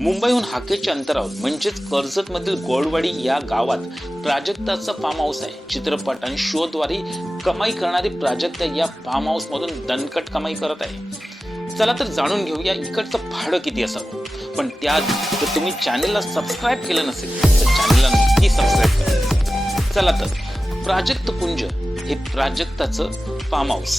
मुंबईहून हाकेच्या अंतरावर म्हणजेच कर्जत मधील गोळवाडी या गावात प्राजक्ताचं फार्म हाऊस आहे. चित्रपट आणि शोद्वारे कमाई करणारी प्राजक्ता या फार्म हाऊस मधून दणकट कमाई करत आहे. चला तर जाणून घेऊया इकडचं भाडं किती असावं. पण त्यात जर तुम्ही चॅनलला सबस्क्राईब केलं नसेल तर चॅनलला नक्की सबस्क्राईब करा. चला तर प्राजक्त कुंज हे प्राजक्ताचं फार्म हाऊस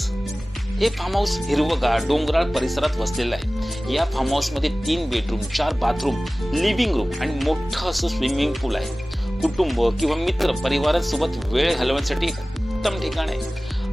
हे फार्म हाऊस हिरवगार डोंगराळ परिसरात वसलेलं आहे. या फार्म हाऊसमध्ये तीन बेडरूम चार बाथरूम लिव्हिंग रूम आणि मोठं असं स्विमिंग पूल आहे. कुटुंब किंवा मित्र परिवारासोबत वेळ घालवण्यासाठी उत्तम ठिकाण आहे.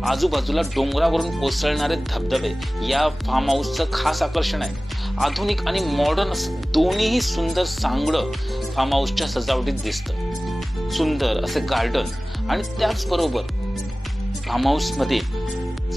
आजूबाजूला डोंगरावरून कोसळणारे धबधबे या फार्म हाऊसचं खास आकर्षण आहे. आधुनिक आणि मॉडर्न असं दोन्हीही सुंदर सांगडं फार्म हाऊसच्या सजावटीत दिसतं. सुंदर असे गार्डन आणि त्याचबरोबर फार्म हाऊसमध्ये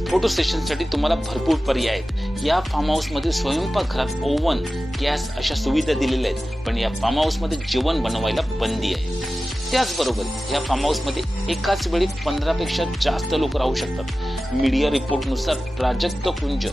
फोटो सेशनसाठी तुम्हाला भरपूर पर्याय आहेत. या फार्म हाऊसमध्ये स्वयंपाकघरात ओव्हन गॅस अशा सुविधा दिलेल्या आहेत पण या फार्म हाऊसमध्ये जेवण बनवायला बंदी आहे. त्याचबरोबर या फार्म हाऊसमध्ये एकाच वेळी पंधरापेक्षा जास्त लोक राहू शकतात. मीडिया रिपोर्टनुसार प्राजक्त कुंज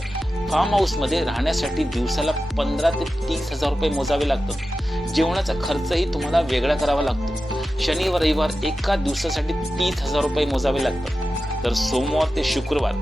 फार्म हाऊसमध्ये राहण्यासाठी दिवसाला पंधरा ते तीस हजार रुपये मोजावे लागतात. जेवणाचा खर्चही तुम्हाला वेगळा करावा लागतो. शनिवार रविवार एका दिवसासाठी तीस हजार रुपये मोजावे लागतात. तर सोमवार ते शुक्रवार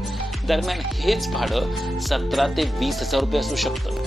दरम्यान हेच भाडं सतरा ते वीस हजार रुपये असू शकतं.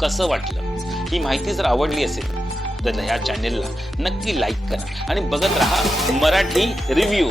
कसं वाटलं? ही माहिती जर आवडली असेल तर ह्या चॅनेलला नक्की लाईक करा आणि बघत राहा मराठी रिव्ह्यू